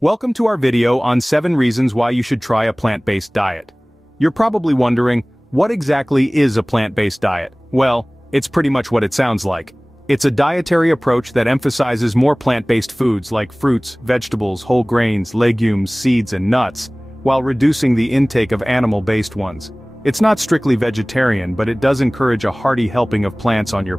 Welcome to our video on 7 reasons why you should try a plant-based diet. You're probably wondering, what exactly is a plant-based diet? Well, it's pretty much what it sounds like. It's a dietary approach that emphasizes more plant-based foods like fruits, vegetables, whole grains, legumes, seeds and nuts, while reducing the intake of animal-based ones. It's not strictly vegetarian but it does encourage a hearty helping of plants on your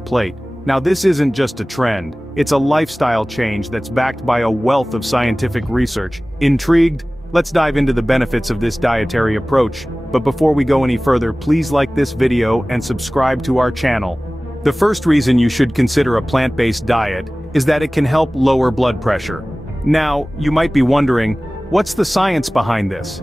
plate. Now this isn't just a trend, it's a lifestyle change that's backed by a wealth of scientific research. Intrigued? Let's dive into the benefits of this dietary approach, but before we go any further please like this video and subscribe to our channel. The first reason you should consider a plant-based diet is that it can help lower blood pressure. Now, you might be wondering, what's the science behind this?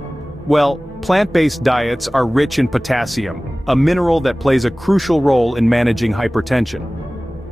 Well, plant-based diets are rich in potassium, a mineral that plays a crucial role in managing hypertension.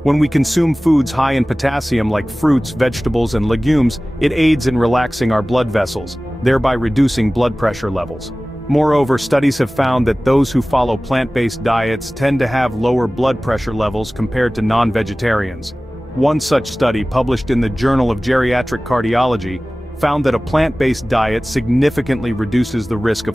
When we consume foods high in potassium like fruits, vegetables and legumes, it aids in relaxing our blood vessels, thereby reducing blood pressure levels. Moreover, studies have found that those who follow plant-based diets tend to have lower blood pressure levels compared to non-vegetarians. One such study published in the Journal of Geriatric Cardiology found that a plant-based diet significantly reduces the risk of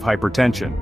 hypertension.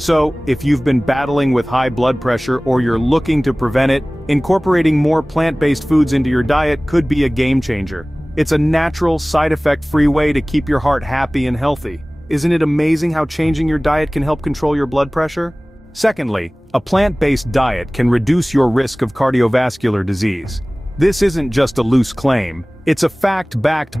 So, if you've been battling with high blood pressure or you're looking to prevent it, incorporating more plant-based foods into your diet could be a game changer. It's a natural, side effect-free way to keep your heart happy and healthy. Isn't it amazing how changing your diet can help control your blood pressure? Secondly, a plant-based diet can reduce your risk of cardiovascular disease. This isn't just a loose claim, it's a fact backed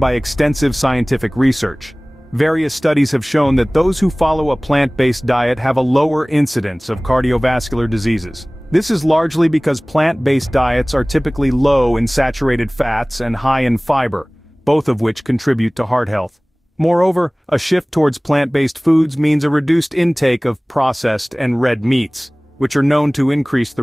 by extensive scientific research. Various studies have shown that those who follow a plant-based diet have a lower incidence of cardiovascular diseases. This is largely because plant-based diets are typically low in saturated fats and high in fiber, both of which contribute to heart health. Moreover, a shift towards plant-based foods means a reduced intake of processed and red meats, which are known to increase the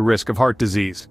risk of heart disease.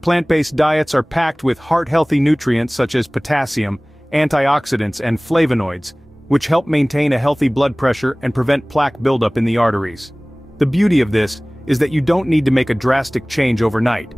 Plant-based diets are packed with heart-healthy nutrients such as potassium, antioxidants and flavonoids, which help maintain a healthy blood pressure and prevent plaque buildup in the arteries. The beauty of this is that you don't need to make a drastic change overnight.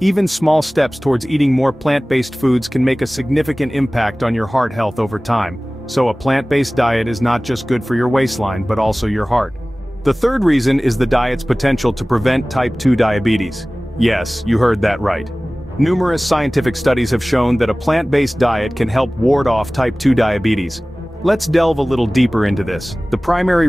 Even small steps towards eating more plant-based foods can make a significant impact on your heart health over time, so a plant-based diet is not just good for your waistline but also your heart. The third reason is the diet's potential to prevent type 2 diabetes. Yes, you heard that right. Numerous scientific studies have shown that a plant-based diet can help ward off type 2 diabetes, Let's delve a little deeper into this. The primary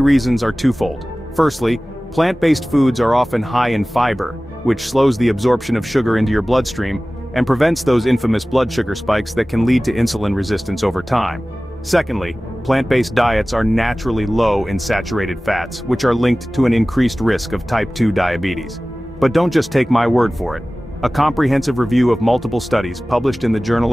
reasons are twofold. Firstly, plant-based foods are often high in fiber, which slows the absorption of sugar into your bloodstream and prevents those infamous blood sugar spikes that can lead to insulin resistance over time. Secondly, plant-based diets are naturally low in saturated fats, which are linked to an increased risk of type 2 diabetes. But don't just take my word for it. A comprehensive review of multiple studies published in the Journal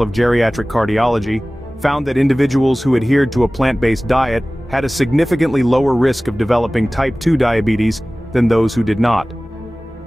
of Geriatric Cardiology found that individuals who adhered to a plant-based diet had a significantly lower risk of developing type 2 diabetes than those who did not.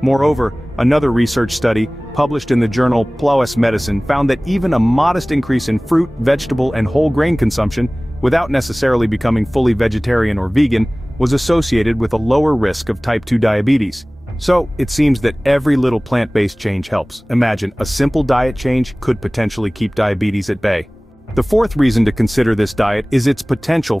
Moreover, another research study, published in the journal PLOS Medicine found that even a modest increase in fruit, vegetable and whole grain consumption, without necessarily becoming fully vegetarian or vegan, was associated with a lower risk of type 2 diabetes. So, it seems that every little plant-based change helps. Imagine, a simple diet change could potentially keep diabetes at bay. The fourth reason to consider this diet is its potential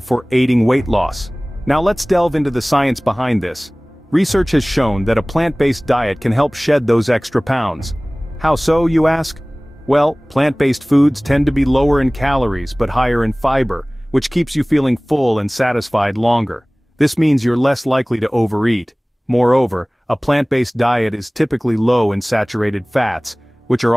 for aiding weight loss. Now let's delve into the science behind this. Research has shown that a plant-based diet can help shed those extra pounds. How so, you ask? Well, plant-based foods tend to be lower in calories but higher in fiber, which keeps you feeling full and satisfied longer. This means you're less likely to overeat. Moreover, a plant-based diet is typically low in saturated fats, which are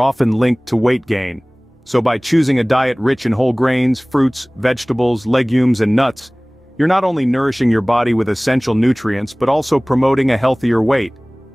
often linked to weight gain. So by choosing a diet rich in whole grains, fruits, vegetables, legumes and nuts, you're not only nourishing your body with essential nutrients but also promoting a healthier weight.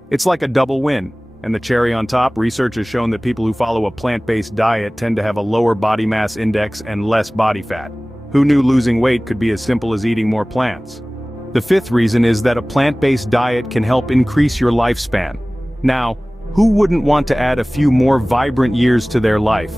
It's like a double win. And the cherry on top, research has shown that people who follow a plant-based diet tend to have a lower body mass index and less body fat. Who knew losing weight could be as simple as eating more plants? The fifth reason is that a plant-based diet can help increase your lifespan. Now, who wouldn't want to add a few more vibrant years to their life?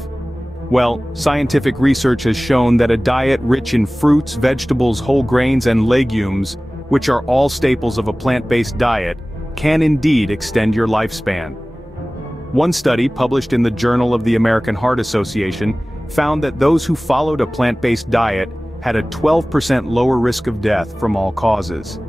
Well, scientific research has shown that a diet rich in fruits, vegetables, whole grains and legumes, which are all staples of a plant-based diet, can indeed extend your lifespan. One study published in the Journal of the American Heart Association found that those who followed a plant-based diet had a 12% lower risk of death from all causes.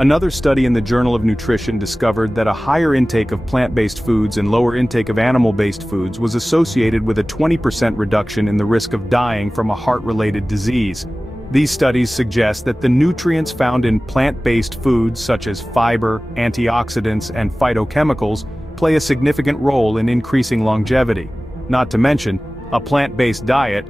Another study in the Journal of Nutrition discovered that a higher intake of plant-based foods and lower intake of animal-based foods was associated with a 20% reduction in the risk of dying from a heart-related disease. These studies suggest that the nutrients found in plant-based foods such as fiber, antioxidants, and phytochemicals play a significant role in increasing longevity. Not to mention, a plant-based diet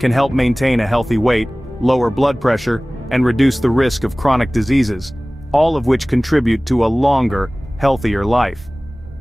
can help maintain a healthy weight, lower blood pressure, and reduce the risk of chronic diseases all of which contribute to a longer, healthier life.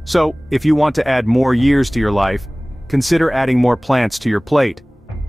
So, if you want to add more years to your life, consider adding more plants to your plate.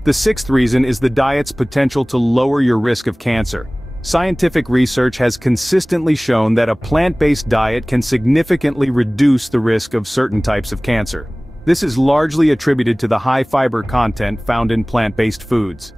The sixth reason is the diet's potential to lower your risk of cancer. Scientific research has consistently shown that a plant-based diet can significantly reduce the risk of certain types of cancer. This is largely attributed to the high fiber content found in plant-based foods.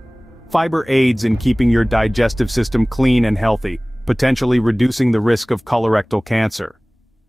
Fiber aids in keeping your digestive system clean and healthy, potentially reducing the risk of colorectal cancer.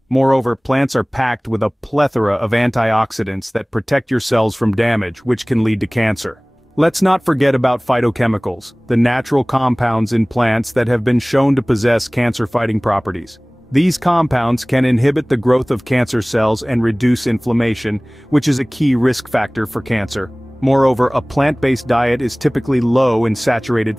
Moreover, plants are packed with a plethora of antioxidants that protect your cells from damage, which can lead to cancer. Let's not forget about phytochemicals, the natural compounds in plants that have been shown to possess cancer-fighting properties. These compounds can inhibit the growth of cancer cells and reduce inflammation, which is a key risk factor for cancer. Moreover, a plant-based diet is typically low in saturated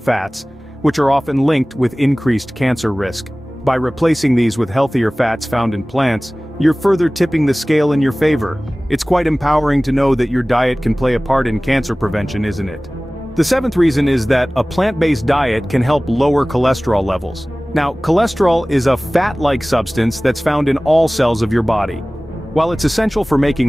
fats, which are often linked with increased cancer risk. By replacing these with healthier fats found in plants, you're further tipping the scale in your favor. It's quite empowering to know that your diet can play a part in cancer prevention isn't it? The seventh reason is that a plant-based diet can help lower cholesterol levels. Now, cholesterol is a fat-like substance that's found in all cells of your body. While it's essential for making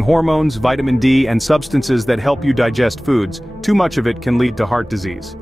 hormones, vitamin D, and substances that help you digest foods, too much of it can lead to heart disease.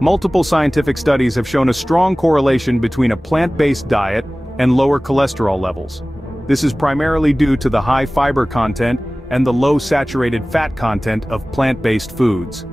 Multiple scientific studies have shown a strong correlation between a plant-based diet and lower cholesterol levels. This is primarily due to the high fiber content and the low saturated fat content of plant-based foods.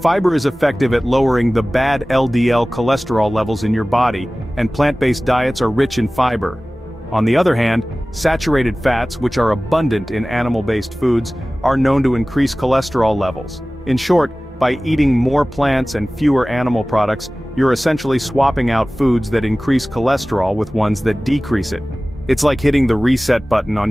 Fiber is effective at lowering the bad LDL cholesterol levels in your body, and plant-based diets are rich in fiber. On the other hand, saturated fats, which are abundant in animal-based foods, are known to increase cholesterol levels. In short, by eating more plants and fewer animal products, you're essentially swapping out foods that increase cholesterol with ones that decrease it. It's like hitting the reset button on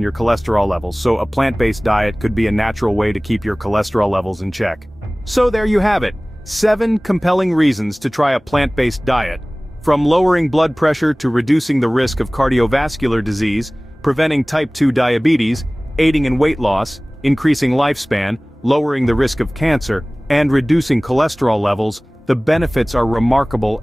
your cholesterol levels, so a plant-based diet could be a natural way to keep your cholesterol levels in check. So there you have it, 7 compelling reasons to try a plant-based diet. From lowering blood pressure to reducing the risk of cardiovascular disease, preventing type 2 diabetes, aiding in weight loss, increasing lifespan, lowering the risk of cancer, and reducing cholesterol levels, the benefits are remarkable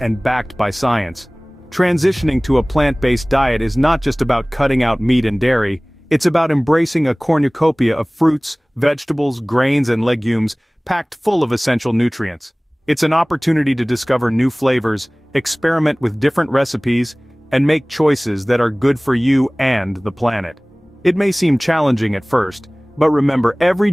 and backed by science. Transitioning to a plant-based diet is not just about cutting out meat and dairy, it's about embracing a cornucopia of fruits, vegetables, grains and legumes, packed full of essential nutrients. It's an opportunity to discover new flavors, experiment with different recipes, and make choices that are good for you and the planet. It may seem challenging at first, but remember every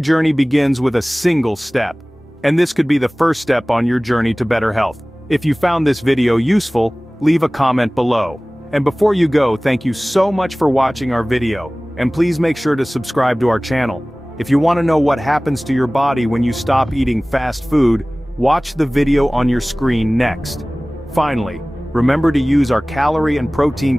journey begins with a single step and this could be the first step on your journey to better health. If you found this video useful, leave a comment below. And before you go, thank you so much for watching our video, and please make sure to subscribe to our channel. If you want to know what happens to your body when you stop eating fast food, watch the video on your screen next. Finally, remember to use our calorie and protein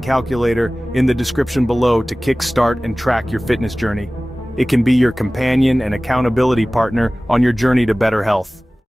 calculator in the description below to kickstart and track your fitness journey. It can be your companion and accountability partner on your journey to better health.